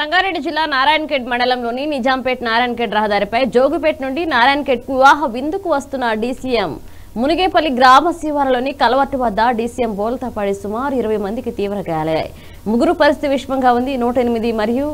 సంగారెడ్డి జిల్లా నారాయణఖేడ్ మండలంలోని నిజాంపేట్ నారాయణఖేడ్ రహదారిపై జోగుపేట నుండి నారాయణఖేడ్ వివాహ విందుకు వస్తున్న డీసీఎం మునిగేపల్లి గ్రామ శివారులోని కలవట్టు వద్ద డీసీఎం బోల్తా పడి సుమారు ఇరవై మందికి తీవ్ర గాయాలయ్యాయి. ముగ్గురు పరిస్థితి విషమంగా ఉంది. నూట ఎనిమిది మరియు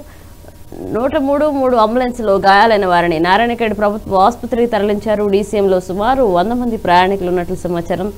నూట మూడు మూడు అంబులెన్స్లో గాయాలైన వారిని నారాయణఖేడ్ ప్రభుత్వ ఆసుపత్రికి తరలించారు. డీసీఎంలో సుమారు వంద మంది ప్రయాణికులు ఉన్నట్లు సమాచారం.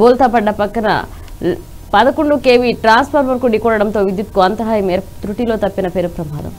బోల్తా పడ్డ పక్కన పదకొండు కేవీ ట్రాన్స్ఫార్మర్కు ఢీకొనడంతో విద్యుత్కు అంతరాయం మేర త్రుటిలో తప్పిన పేరు ప్రమాదం.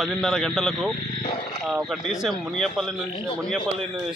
పదిన్నర గంటలకు ఒక డీసీఎం మునియపల్లి నుంచి మునియపల్లి నుంచి,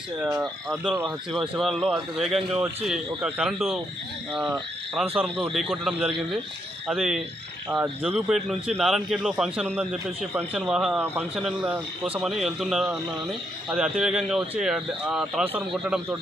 శివ శివాలలో అతి వేగంగా వచ్చి ఒక కరెంటు ట్రాన్స్ఫార్మర్కు ఢీ కొట్టడం జరిగింది. అది ఆ, జోగుపేట నుంచి నారాయణఖేడ్లో ఫంక్షన్ ఉందని చెప్పేసి ఫంక్షన్ వాహ ఫంక్షన్ కోసమని వెళ్తున్నానని అది అతివేగంగా వచ్చి ఆ- ట్రాన్స్ఫార్మర్ కొట్టడంతో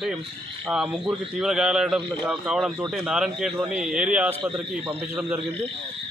ముగ్గురికి తీవ్ర గాయాలడం కావడంతో నారాయణఖేడ్లోని ఏరియా ఆసుపత్రికి పంపించడం జరిగింది.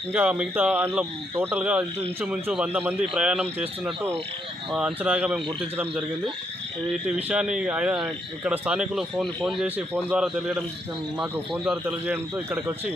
ఇంకా మిగతా అందులో టోటల్గా ఇంచు ఇంచుమించు వంద మంది ప్రయాణం చేస్తున్నట్టు అంచనాగా మేము గుర్తించడం జరిగింది. ఇటు విషయాన్ని ఆయన ఇక్కడ స్థానికులు ఫోన్ ఫోన్ చేసి ఫోన్ ద్వారా తెలియడం మాకు ఫోన్ ద్వారా తెలియజేయడంతో ఇక్కడికి వచ్చి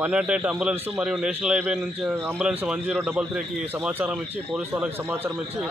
వన్ నాట్ ఎయిట్ అంబులెన్స్ మరియు నేషనల్ హైవే నుంచి అంబులెన్స్ వన్ జీరో డబల్ త్రీకి సమాచారం ఇచ్చి పోలీస్ వాళ్ళకి సమాచారం ఇచ్చి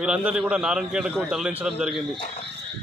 వీరందరినీ కూడా నారాయణఖేడ్కు తరలించడం జరిగింది.